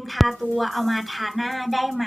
มทาตัวเอามาทาหน้าได้ไหม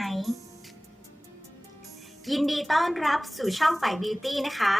ยินดีต้อนรับสู่ช่องป่ายบิวตี้นะคะ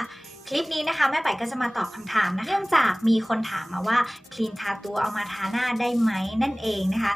คลิปนี้นะคะแม่ไป่ก็จะมาตอบคำถามนะเนื่องจากมีคนถามมาว่าครีมทาตัวเอามาทาหน้าได้ไหมนั่นเองนะคะ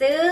ซึ่ง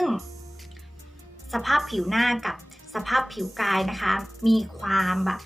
สภาพผิวหน้ากับสภาพผิวกายนะคะ มีความแบบ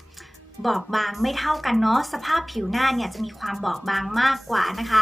บอบบางไม่เท่ากันเนาะสภาพผิวหน้าเนี่ยจะมีความบอบบางมากกว่านะคะ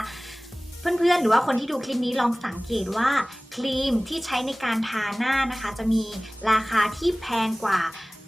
เพื่อนๆ หรือว่าคนที่ดูคลิปนี้ลองสังเกตว่าครีมที่ใช้ในการทาหน้านะคะ จะมีราคาที่แพงกว่า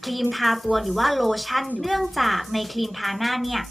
ครีมทาตัวหรือว่าโลชั่นเนื่องจากในครีมทาหน้าเนี่ย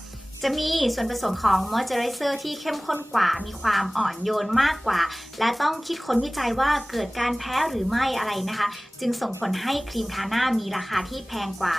จะมีส่วนผสมของมอยเจอไรเซอร์ที่เข้มข้นกว่า มีความอ่อนโยนมากกว่า และต้องคิดค้นวิจัยว่าเกิดการแพ้หรือไม่อะไรนะคะ จึงส่งผลให้ครีมทาหน้ามีราคาที่แพงกว่า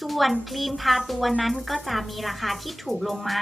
ส่วนครีมทาตัวนั้นก็จะมีราคาที่ถูกลงมา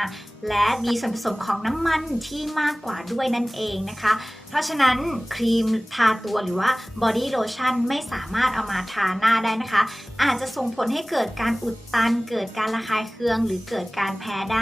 และมีส่วนผสมของน้ำมันที่มากกว่าด้วยนั่นเองนะคะ เพราะฉะนั้นครีมทาตัวหรือว่าบอดี้โลชั่นไม่สามารถเอามาทาหน้าได้นะคะ อาจจะส่งผลให้เกิดการอุดตัน เกิดการระคายเคือง หรือเกิดการแพ้ได้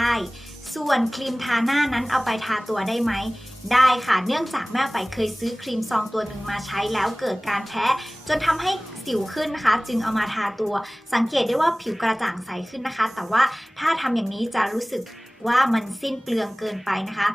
ส่วนครีมทาหน้านั้นเอาไปทาตัวได้ไหม ได้ค่ะ เนื่องจากแม่ไปเคยซื้อครีมซองตัวหนึ่งมาใช้แล้วเกิดการแพ้ จนทำให้สิวขึ้นนะคะ จึงเอามาทาตัว สังเกตได้ว่าผิวกระจ่างใสขึ้นนะคะ แต่ว่าถ้าทำอย่างนี้จะรู้สึกว่ามันสิ้นเปลืองเกินไปนะคะ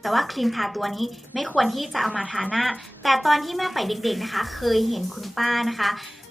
แต่ว่าครีมทาตัวนี้ไม่ควรที่จะเอามาทาหน้า แต่ตอนที่แม่ไปเด็กๆนะคะ เคยเห็นคุณป้านะคะ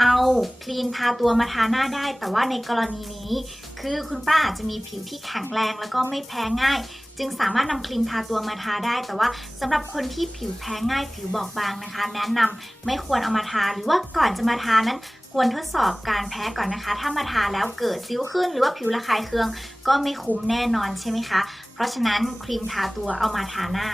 เอาครีมทาตัวมาทาหน้าได้ แต่ว่าในกรณีนี้ คือคุณป้าอาจจะมีผิวที่แข็งแรงแล้วก็ไม่แพ้ง่าย จึงสามารถนำครีมทาตัวมาทาได้ แต่ว่าสำหรับคนที่ผิวแพ้ง่าย ผิวบอบบางนะคะ แนะนำไม่ควรเอามาทา หรือว่าก่อนจะมาทานั้นควรทดสอบการแพ้ก่อนนะคะ ถ้ามาทาแล้วเกิดซิ้วขึ้น หรือว่าผิวระคายเคือง ก็ไม่คุ้มแน่นอนใช่ไหมคะ เพราะฉะนั้นครีมทาตัวเอามาทาหน้า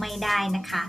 ไม่ได้นะคะ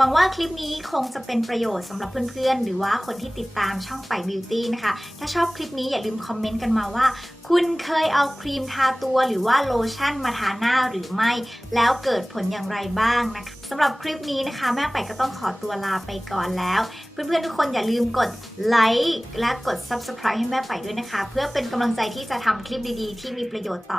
หวังว่าคลิปนี้คงจะเป็นประโยชน์สำหรับเพื่อนๆ หรือว่าคนที่ติดตามช่องไปบิวตี้นะคะ ถ้าชอบคลิปนี้อย่าลืมคอมเมนต์กันมาว่า คุณเคยเอาครีมทาตัวหรือว่าโลชั่นมาทาหน้าหรือไม่ แล้วเกิดผลอย่างไรบ้างนะคะ สำหรับคลิปนี้นะคะ แม่ไปก็ต้องขอตัวลาไปก่อนแล้ว เพื่อนๆทุกคนอย่าลืมกดไลค์และกด Subscribe ให้แม่ไปด้วยนะคะ เพื่อเป็นกำลังใจที่จะทำคลิปดีๆ ที่มีประโยชน์ต่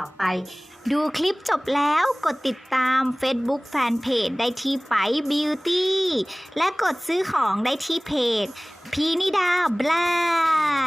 อไป ดูคลิปจบแล้วกดติดตาม Facebook Fanpage ได้ที่ไป Beauty และกดซื้อของได้ที่เพจพีนิดาแบร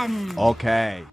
นด์ Okay.